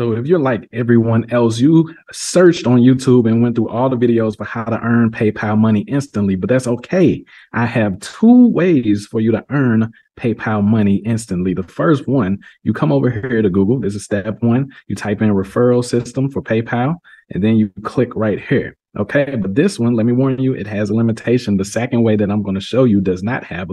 So if you're like everyone else, you searched on YouTube and went through all the videos for how to earn PayPal money instantly, but that's okay. I have two ways for you to earn PayPal money instantly. The first one, you come over here to Google. This is step one. You type in referral system for PayPal, and then you click right here. Okay, but this one, let me warn you, it has a limitation. The second way that I'm going to show you does not have a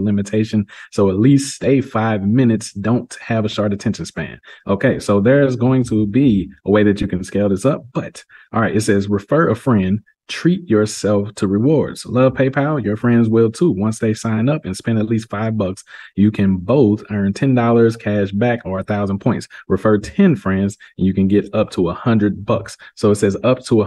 limitation. So at least stay five minutes. Don't have a short attention span. Okay, so there's going to be a way that you can scale this up. But all right, it says refer a friend, treat yourself to rewards. Love PayPal, your friends will too. Once they sign up and spend at least five bucks, you can both earn $10 cash back or a thousand points. Refer 10 friends and you can get up to a hundred bucks. So it says up to a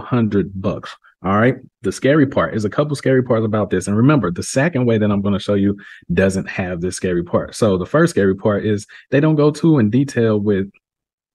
hundred bucks. All right. The scary part is a couple scary parts about this. And remember, the second way that I'm going to show you doesn't have this scary part. So the first scary part is they don't go too in detail with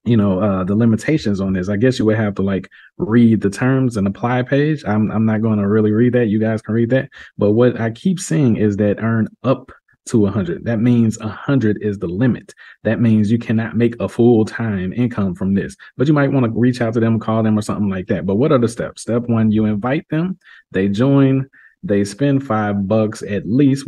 you know uh the limitations on this i guess you would have to like read the terms and apply page i'm, I'm not going to really read that you guys can read that but what i keep seeing is that earn up to 100. That means 100 is the limit. That means you cannot make a full time income from this, but you might want to reach out to them, call them, or something like that. But what are the steps? Step one, you invite them, they join, they spend five bucks at least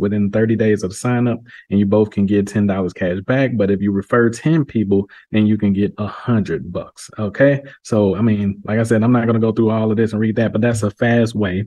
within 30 days of sign up, and you both can get $10 cash back. But if you refer 10 people, then you can get a hundred bucks. Okay. So, I mean, like I said, I'm not going to go through all of this and read that, but that's a fast way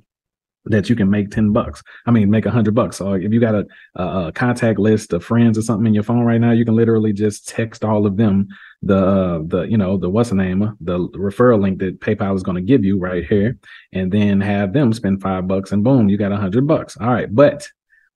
that you can make 10 bucks. I mean, make a hundred bucks. So if you got a, a, contact list of friends or something in your phone right now, you can literally just text all of them the, uh, the, you know, the what's the name, the referral link that PayPal is going to give you right here and then have them spend five bucks and boom, you got a hundred bucks. All right. But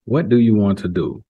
what do you want to do?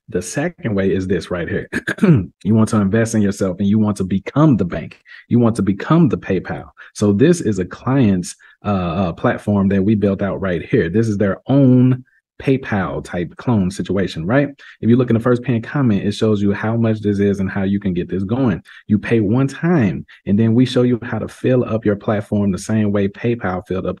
The second way is this right here. you want to invest in yourself and you want to become the bank. You want to become the PayPal. So this is a client's uh, uh, platform that we built out right here. This is their own PayPal type clone situation, right? If you look in the first pinned comment, it shows you how much this is and how you can get this going. You pay one time, and then we show you how to fill up your platform the same way PayPal filled up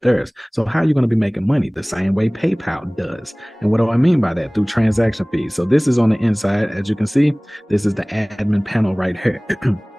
theirs. So how are you going to be making money? The same way PayPal does. And what do I mean by that? Through transaction fees. So this is on the inside. As you can see, this is the admin panel right here.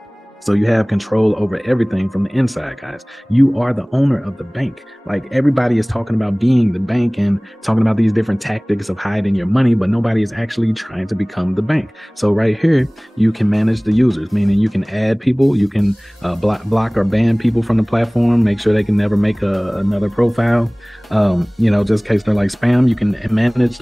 So you have control over everything from the inside, guys. You are the owner of the bank. Like everybody is talking about being the bank and talking about these different tactics of hiding your money, but nobody is actually trying to become the bank. So right here, you can manage the users, meaning you can add people, you can uh, block, block or ban people from the platform, make sure they can never make a, another profile. Um, you know, just in case they're like spam, you can manage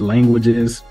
languages,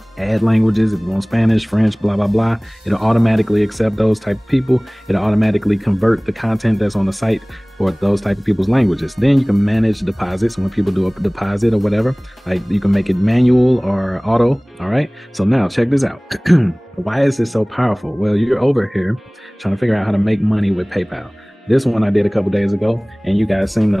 add languages if you want Spanish, French, blah blah blah. It'll automatically accept those type of people. It'll automatically convert the content that's on the site for those type of people's languages. Then you can manage deposits when people do a deposit or whatever. Like you can make it manual or auto. All right. So now check this out. Why is this so powerful? Well, you're over here trying to figure out how to make money with PayPal. This one I did a couple days ago, and you guys seem to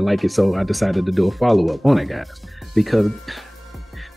like it, so I decided to do a follow up on it, guys. Because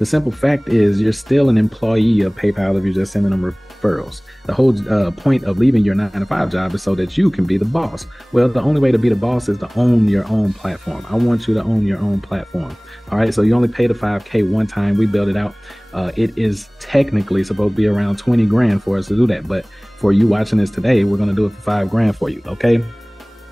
the simple fact is, you're still an employee of PayPal if you're just sending them referrals. The whole uh, point of leaving your nine to five job is so that you can be the boss. Well, the only way to be the boss is to own your own platform. I want you to own your own platform. All right, so you only pay the 5K one time. We built it out. Uh, it is technically supposed to be around 20 grand for us to do that. But for you watching this today, we're going to do it for five grand for you. Okay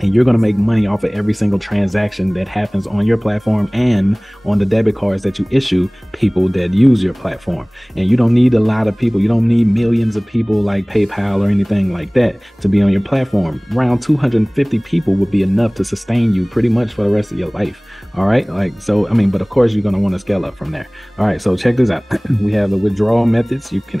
and you're going to make money off of every single transaction that happens on your platform and on the debit cards that you issue people that use your platform. And you don't need a lot of people. You don't need millions of people like PayPal or anything like that to be on your platform. Around 250 people would be enough to sustain you pretty much for the rest of your life. All right. Like, so, I mean, but of course, you're going to want to scale up from there. All right. So, check this out. we have the withdrawal methods. You can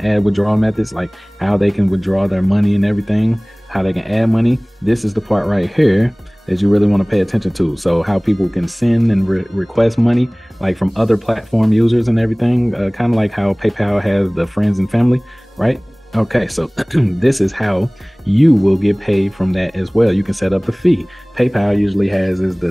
add withdrawal methods like how they can withdraw their money and everything how they can add money. This is the part right here that you really want to pay attention to. So how people can send and re- request money, like from other platform users and everything, uh, kind of like how PayPal has the friends and family, right? Okay, so this is how you will get paid from that as well. You can set up the fee. PayPal usually has is the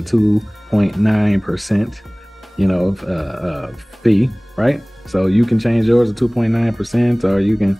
2.9 percent, you know, uh, uh, fee, right? So you can change yours to 2.9 percent, or you can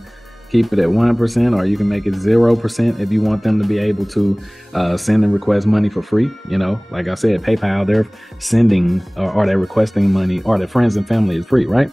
keep it at 1% or you can make it 0% if you want them to be able to uh, send and request money for free. You know, like I said, PayPal, they're sending or, or they're requesting money or their friends and family is free, right?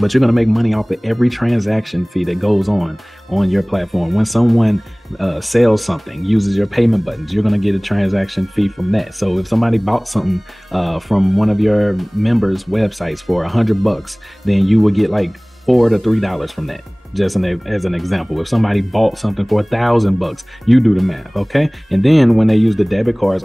but you're going to make money off of every transaction fee that goes on on your platform when someone uh, sells something uses your payment buttons you're going to get a transaction fee from that so if somebody bought something uh, from one of your members websites for a hundred bucks then you would get like four to three dollars from that just an, as an example if somebody bought something for a thousand bucks you do the math okay? And then when they use the debit cards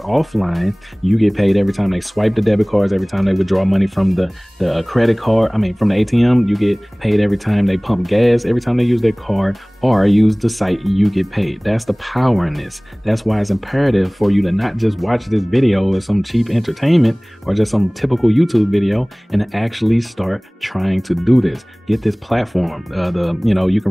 offline you get paid every time they swipe the debit cards every time they withdraw money from the the credit card i mean from the atm you get paid every time they pump gas every time they use their card or use the site you get paid. That's the power in this. That's why it's imperative for you to not just watch this video as some cheap entertainment or just some typical youtube video and actually start trying to do this. Get this platform uh, the you know, you can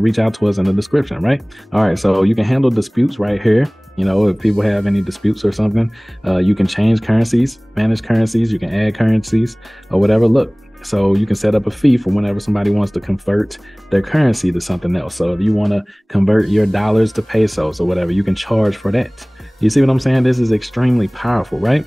reach out to us in the description, right? All right, so you can handle disputes right here. You know, if people have any disputes or something, uh, you can change currencies, manage currencies, you can add currencies or whatever. Look, so you can set up a fee for whenever somebody wants to convert their currency to something else. So if you want to convert your dollars to pesos or whatever, you can charge for that. You see what I'm saying? This is extremely powerful, right?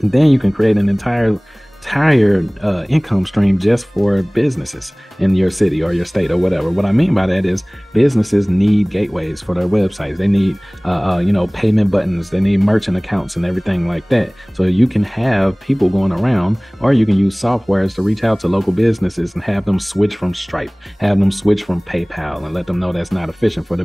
And then you can create an entire entire uh, income stream just for businesses in your city or your state or whatever. What I mean by that is businesses need gateways for their websites. They need, uh, uh, you know, payment buttons. They need merchant accounts and everything like that. So you can have people going around, or you can use softwares to reach out to local businesses and have them switch from Stripe, have them switch from PayPal, and let them know that's not efficient for the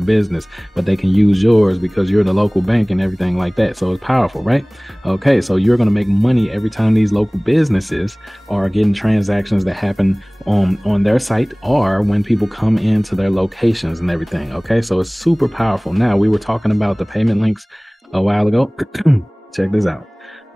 business, but they can use yours because you're the local bank and everything like that. So it's powerful, right? Okay, so you're going to make money every time these local businesses businesses are getting transactions that happen on on their site or when people come into their locations and everything. Okay, so it's super powerful. Now we were talking about the payment links a while ago. Check this out.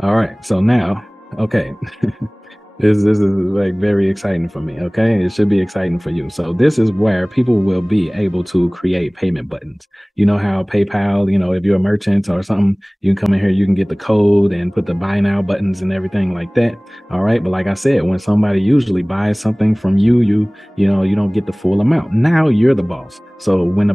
All right, so now, okay. This this is like very exciting for me. Okay, it should be exciting for you. So this is where people will be able to create payment buttons. You know how PayPal, you know, if you're a merchant or something, you can come in here, you can get the code and put the buy now buttons and everything like that. All right, but like I said, when somebody usually buys something from you, you you know you don't get the full amount. Now you're the boss. So when a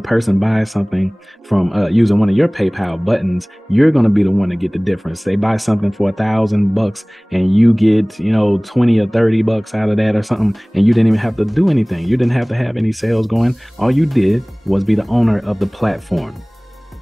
person buys something from uh, using one of your PayPal buttons, you're going to be the one to get the difference. They buy something for a thousand bucks and you get, you know, 20 or 30 bucks out of that or something. And you didn't even have to do anything. You didn't have to have any sales going. All you did was be the owner of the platform.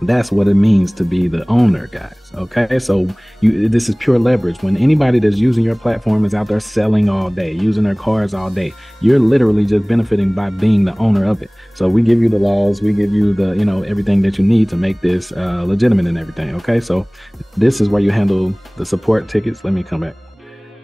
That's what it means to be the owner, guys. Okay, so you this is pure leverage. When anybody that's using your platform is out there selling all day, using their cars all day, you're literally just benefiting by being the owner of it. So we give you the laws, we give you the you know everything that you need to make this uh, legitimate and everything. Okay, so this is where you handle the support tickets. Let me come back.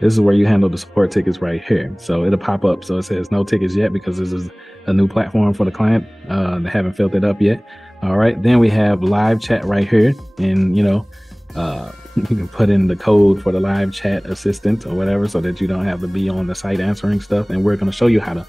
This is where you handle the support tickets right here. So it'll pop up. So it says no tickets yet because this is a new platform for the client. Uh, they haven't filled it up yet. All right. Then we have live chat right here. And, you know, uh, you can put in the code for the live chat assistant or whatever so that you don't have to be on the site answering stuff. And we're going to show you how to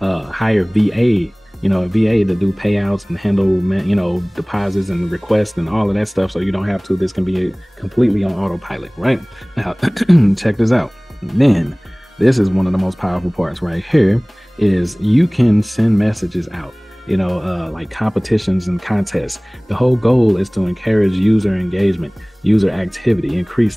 uh, hire VA, you know, a VA to do payouts and handle, you know, deposits and requests and all of that stuff. So you don't have to. This can be completely on autopilot, right? Now, check this out. Then, this is one of the most powerful parts right here is you can send messages out you know, uh, like competitions and contests. The whole goal is to encourage user engagement, user activity, increase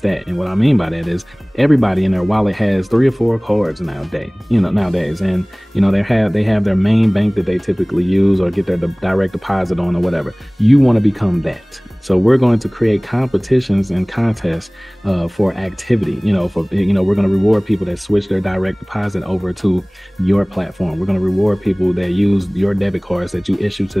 that. And what I mean by that is everybody in their wallet has three or four cards nowadays, you know, nowadays. And, you know, they have, they have their main bank that they typically use or get their direct deposit on or whatever. You want to become that. So we're going to create competitions and contests uh, for activity. You know, for you know, we're going to reward people that switch their direct deposit over to your platform. We're going to reward people that use your debit cards that you issue to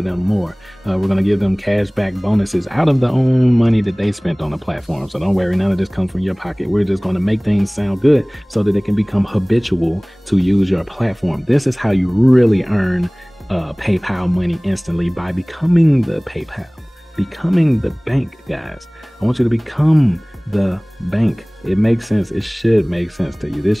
them more. Uh, we're going to give them cash back bonuses out of the own money that they spent on the platform. So don't worry, none of this comes from your pocket. We're just going to make things sound good so that it can become habitual to use your platform. This is how you really earn uh, PayPal money instantly by becoming the PayPal becoming the bank, guys. I want you to become the bank. It makes sense. It should make sense to you. This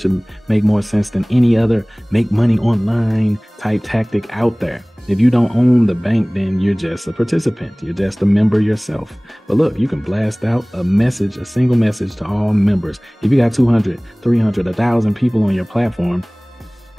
should make more sense than any other make money online type tactic out there. If you don't own the bank, then you're just a participant. You're just a member yourself. But look, you can blast out a message, a single message to all members. If you got 200, 300, 1,000 people on your platform,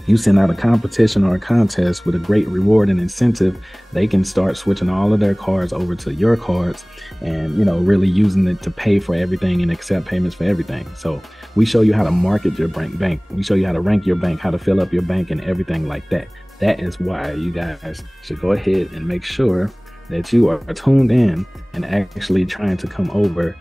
you send out a competition or a contest with a great reward and incentive, they can start switching all of their cards over to your cards and, you know, really using it to pay for everything and accept payments for everything. So we show you how to market your bank bank. We show you how to rank your bank, how to fill up your bank and everything like that. That is why you guys should go ahead and make sure that you are tuned in and actually trying to come over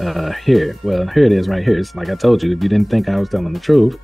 uh here. Well, here it is right here. It's like I told you, if you didn't think I was telling the truth,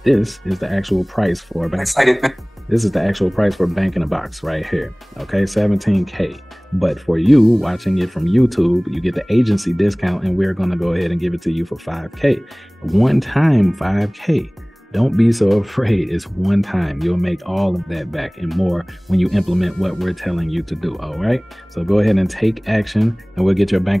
this is the actual price for a bank. Excited. This is the actual price for bank in a box right here. Okay, 17K. But for you watching it from YouTube, you get the agency discount, and we're going to go ahead and give it to you for 5K. One time 5K. Don't be so afraid. It's one time. You'll make all of that back and more when you implement what we're telling you to do. All right. So go ahead and take action and we'll get your bank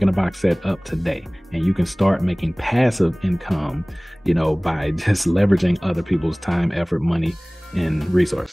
in the box set up today. And you can start making passive income, you know, by just leveraging other people's time, effort, money, and resources.